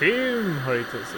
Film haritası.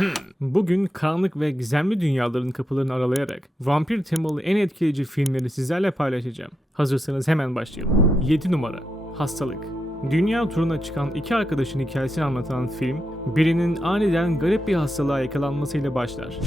Bugün karanlık ve gizemli dünyaların kapılarını aralayarak vampir temalı en etkileyici filmleri sizlerle paylaşacağım. Hazırsanız hemen başlayalım. 7 numara Hastalık Dünya turuna çıkan iki arkadaşın hikayesini anlatan film, birinin aniden garip bir hastalığa yakalanmasıyla başlar.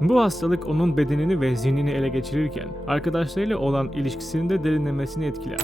Bu hastalık onun bedenini ve zihnini ele geçirirken arkadaşlarıyla olan ilişkisinin de derinlemesini etkiler.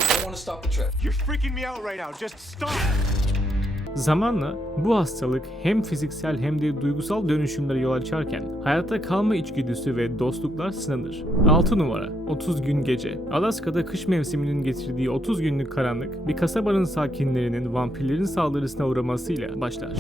Zamanla bu hastalık hem fiziksel hem de duygusal dönüşümlere yol açarken hayatta kalma içgüdüsü ve dostluklar sınanır. 6 numara 30 gün gece Alaska'da kış mevsiminin getirdiği 30 günlük karanlık bir kasabanın sakinlerinin vampirlerin saldırısına uğramasıyla başlar.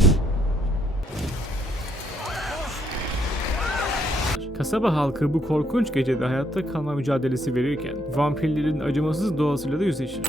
Kasaba halkı bu korkunç gecede hayatta kalma mücadelesi verirken vampirlerin acımasız doğasıyla da yüzleşir.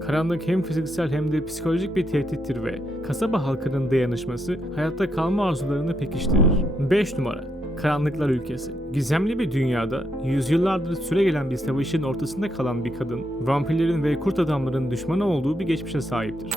Karanlık hem fiziksel hem de psikolojik bir tehdittir ve kasaba halkının dayanışması hayatta kalma arzularını pekiştirir. 5 numara Karanlıklar Ülkesi Gizemli bir dünyada yüzyıllardır süregelen bir savaşın ortasında kalan bir kadın, vampirlerin ve kurt adamların düşmanı olduğu bir geçmişe sahiptir.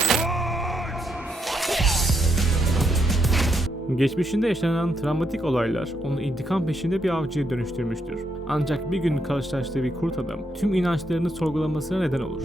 Geçmişinde yaşanan travmatik olaylar onu intikam peşinde bir avcıya dönüştürmüştür. Ancak bir gün karşılaştığı bir kurt adam tüm inançlarını sorgulamasına neden olur.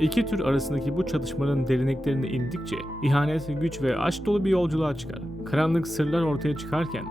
İki tür arasındaki bu çatışmanın derinliklerine indikçe ihanet, güç ve aşk dolu bir yolculuğa çıkar. Karanlık sırlar ortaya çıkarken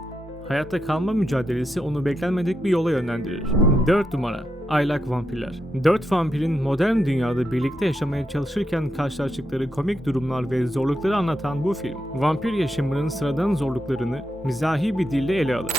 hayatta kalma mücadelesi onu beklenmedik bir yola yönlendirir. 4 numara Aylak Vampirler 4 vampirin modern dünyada birlikte yaşamaya çalışırken karşılaştıkları komik durumlar ve zorlukları anlatan bu film, vampir yaşamının sıradan zorluklarını mizahi bir dille ele alır.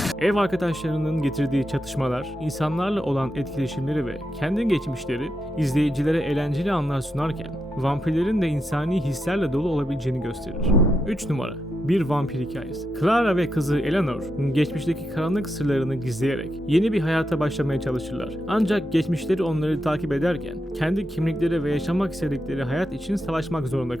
Ev arkadaşlarının getirdiği çatışmalar, insanlarla olan etkileşimleri ve kendi geçmişleri izleyicilere eğlenceli anlar sunarken vampirlerin de insani hislerle dolu olabileceğini gösterir. 3 numara bir vampir hikayesi. Clara ve kızı Eleanor, geçmişteki karanlık sırlarını gizleyerek yeni bir hayata başlamaya çalışırlar. Ancak geçmişleri onları takip ederken kendi kimlikleri ve yaşamak istedikleri hayat için savaşmak zorunda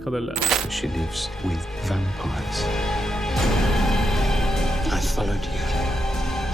kalırlar. She lives with vampires. I followed you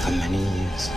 for many years.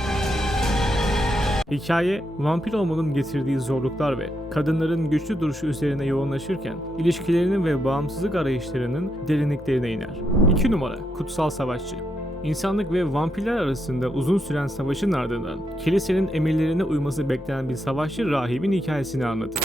Hikaye, vampir olmanın getirdiği zorluklar ve kadınların güçlü duruşu üzerine yoğunlaşırken ilişkilerinin ve bağımsızlık arayışlarının derinliklerine iner. 2 numara Kutsal Savaşçı İnsanlık ve vampirler arasında uzun süren savaşın ardından kilisenin emirlerine uyması beklenen bir savaşçı rahibin hikayesini anlatır.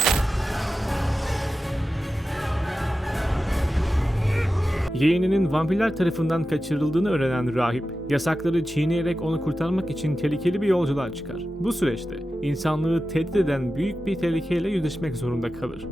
Yeğeninin vampirler tarafından kaçırıldığını öğrenen rahip, yasakları çiğneyerek onu kurtarmak için tehlikeli bir yolculuğa çıkar. Bu süreçte insanlığı tehdit eden büyük bir tehlikeyle yüzleşmek zorunda kalır.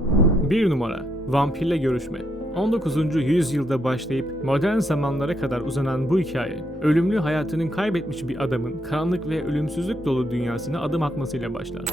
1 numara Vampirle Görüşme 19. yüzyılda başlayıp modern zamanlara kadar uzanan bu hikaye, ölümlü hayatını kaybetmiş bir adamın karanlık ve ölümsüzlük dolu dünyasına adım atmasıyla başlar.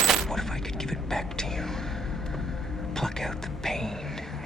Pluck out the pain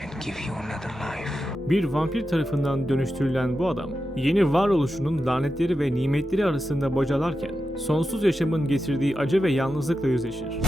and give you another life. Bir vampir tarafından dönüştürülen bu adam, yeni varoluşunun lanetleri ve nimetleri arasında bocalarken, sonsuz yaşamın getirdiği acı ve yalnızlıkla yüzleşir.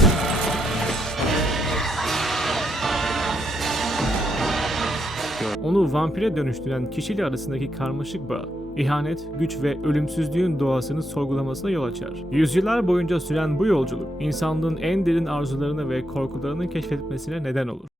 Onu vampire dönüştüren kişiyle arasındaki karmaşık bağ, ihanet, güç ve ölümsüzlüğün doğasını sorgulamasına yol açar. Yüzyıllar boyunca süren bu yolculuk, insanlığın en derin arzularını ve korkularını keşfetmesine neden olur.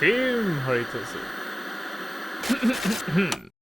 Film haritası.